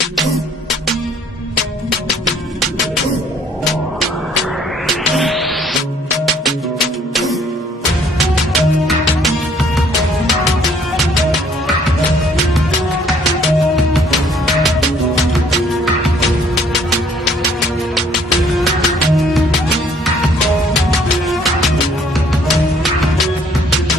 Oh.